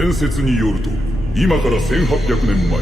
伝説によると今から1800年前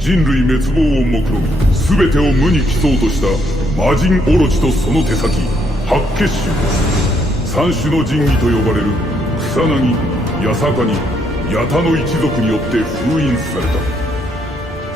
人類滅亡を目論み全てを無に競そうとした魔人オロチとその手先八結集三種の神器と呼ばれる草薙八坂に八田の一族によって封印された。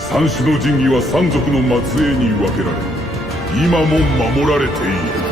三種の神器は三族の末裔に分けられ今も守られている。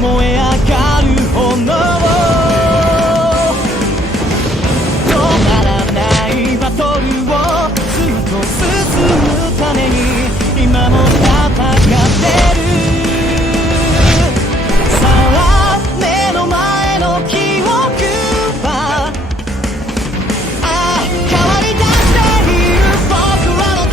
燃え上がる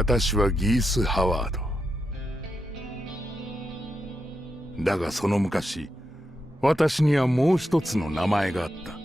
私はギース・ハワード。だがその昔私にはもう一つの名前があった。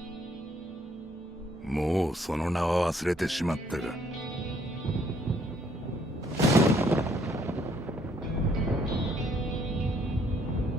もうその名は忘れてしまったが。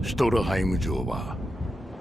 シュトルハイム城は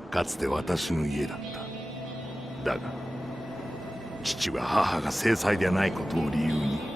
かつて私の家だった。だが父は母が正妻でないことを理由に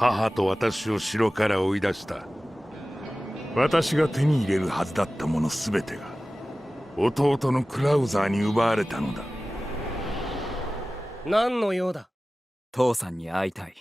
母と私を城から追い出した。私が手に入れるはずだったもの全てが弟のクラウザーに奪われたのだ。何の用だ？父さんに会いたい。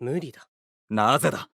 無理だ。なぜだ？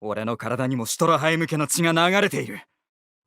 俺の体にもシュトラハイム家の血が流れている。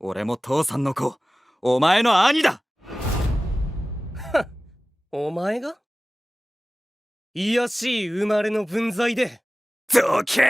俺も父さんの子、お前の兄だ。お前が？卑しい生まれの分際でどけ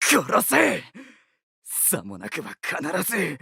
殺せさもなくば必ず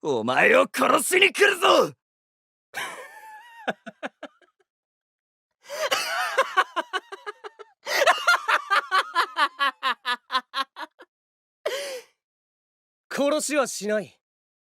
お前を殺しに来るぞ殺しはしない。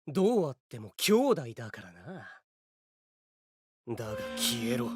どうあっても兄弟だからな。だが消えろ。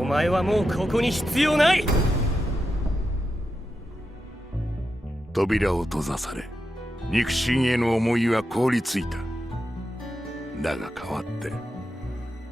お前はもうここに必要ない。扉を閉ざされ肉親への思いは凍りついた。だが代わって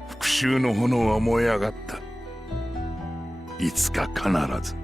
復讐の炎は燃え上がった。いつか必ず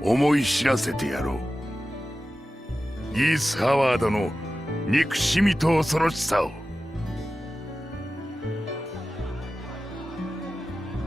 思い知らせてやろう。ギース・ハワードの憎しみと恐ろしさを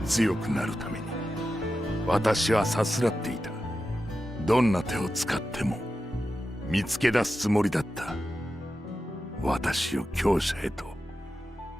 強くなるために私はさすらっていた。どんな手を使っても見つけ出すつもりだった。私を強者へと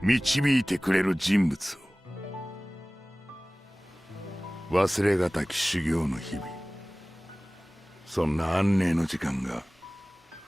導いてくれる人物を忘れがたき修行の日々。そんな安寧の時間が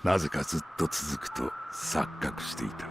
なぜかずっと続くと錯覚していた。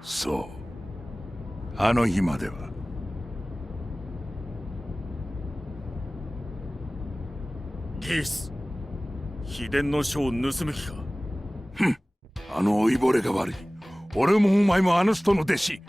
そう。あの日までは。ギース秘伝の書を盗む気か？あの老いぼれが悪い。俺もお前もあの人の弟子。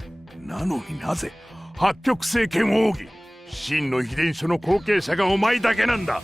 なのになぜ八極星剣を奥義真の秘伝書の後継者がお前だけなんだ？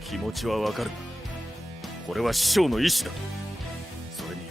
気持ちはわかるこれは師匠の意志だ。それに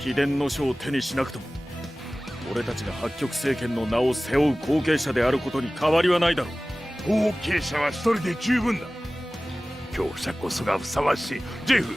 秘伝の書を手にしなくとも俺たちが八極政権の名を背負う後継者であることに変わりはないだろう。後継者は一人で十分だ。強者こそがふさわしい。ジェフ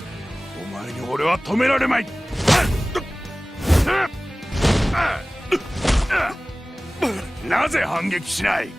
お前に俺は止められまい。なぜ反撃しない？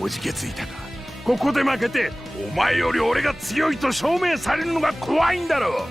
おじけついたか。ここで負けてお前より俺が強いと証明されるのが怖いんだろう。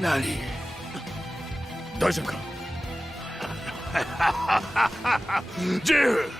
何？大丈夫か？ジェフ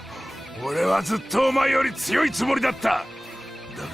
俺はずっとお前より強いつもりだった。だ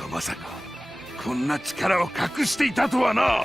がまさかこんな力を隠していたとはな。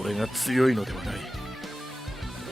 俺が強いのではない。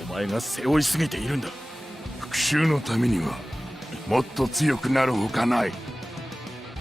お前が背負いすぎているんだ。復讐のためにはもっと強くなるほかない。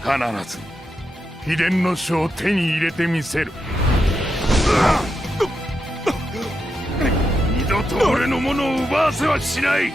必ず秘伝の書を手に入れてみせる。二度と俺のものを奪わせはしない。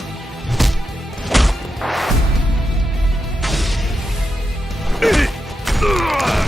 お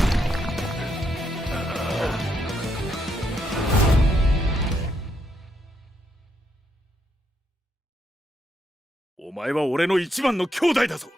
前は俺の一番の兄弟だぞ。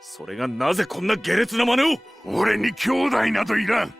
それがなぜこんな下劣な真似を？俺に兄弟などいらん。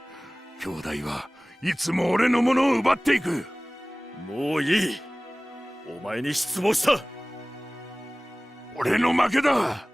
兄弟はいつも俺のものを奪っていく。もういい。お前に失望した。俺の負けだ。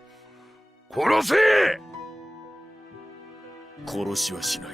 殺せ！殺しはしない。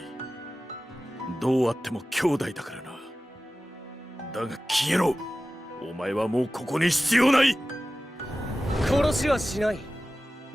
どうあっても兄弟だからな。だが消えろ。お前はもうここに必要ない殺しはしない。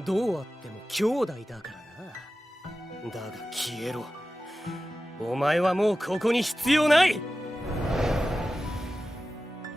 どうあっても兄弟だからな。だが消えろ。お前はもうここに必要ない。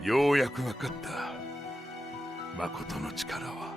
ようやく分かった。誠の力は。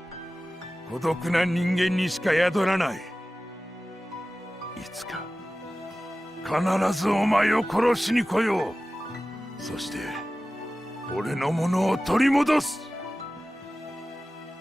孤独な人間にしか宿らない。いつか必ずお前を殺しに来よう。そして俺のものを取り戻す。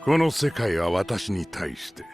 この世界は私に対して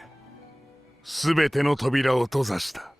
全ての扉を閉ざした。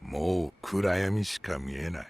もう暗闇しか見えない。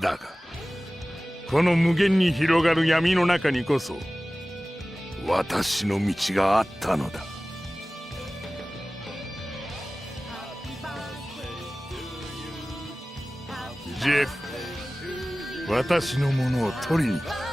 だがこの無限に広がる闇の中にこそ私の道があったのだ。ジェフ私のものを取りに来た。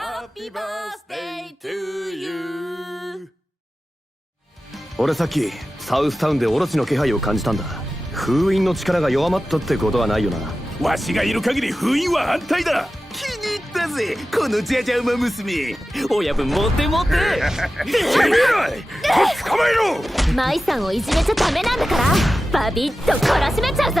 俺さっきサウスタウンでオロチの気配を感じたんだ。封印の力が弱まったってことはないよな。わしがいる限り封印は安泰だ。気に入ったぜこのじゃじゃ馬娘。親分モテモテ。てめえらと捕まえろ。舞さんをいじめちゃダメなんだから。バビッと懲らしめちゃうぞ。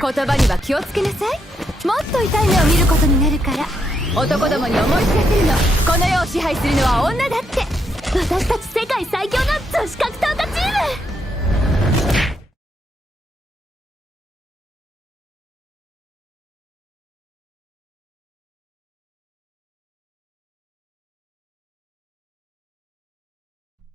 言葉には気をつけなさい。もっと痛い目を見ることになるから男どもに思い知らせるの。この世を支配するのは女だって。私たち世界最強の女子格闘家チーム。